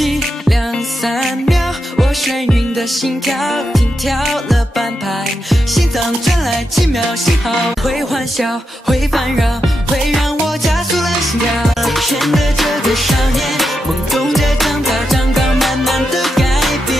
一两三秒我眩晕的心跳停跳了半拍。心脏传来几秒信号会欢笑会烦扰会让我加速了心跳。最炫的这个少年懵懂着长大长高慢慢的改变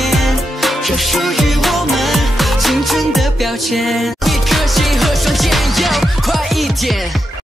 这属于我们青春的标签。一颗心和